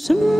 Yeah.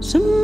Some